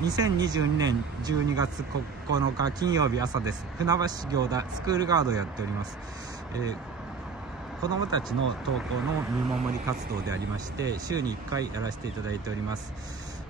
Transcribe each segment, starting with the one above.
2022年12月9日金曜日朝です。船橋行田スクールガードをやっております、えー子どもたちの登校の見守り活動でありまして週に1回やらせていただいております。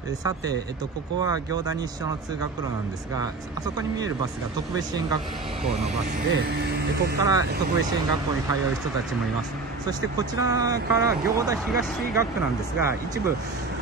えーさて、えっと、ここは行田日照の通学路なんですがあそこに見えるバスが特別支援学校のバスでえここから特別支援学校に通う人たちもいます。そしてこちらから行田東学区なんですが一部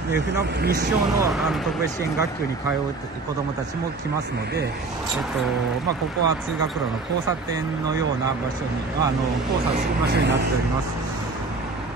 えー船日照のあの特別支援学級に通う子どもたちも来ますので、えっとまあ、ここは通学路の交差点のような場所にあの交差する場所になっております。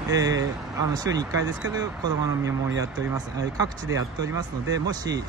えーあの週に1回ですけど子どもの見守りやっております、えー各地でやっておりますのでもし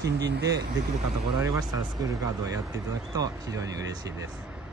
近隣でできる方おられましたらスクールガードをやっていただくと非常に嬉しいです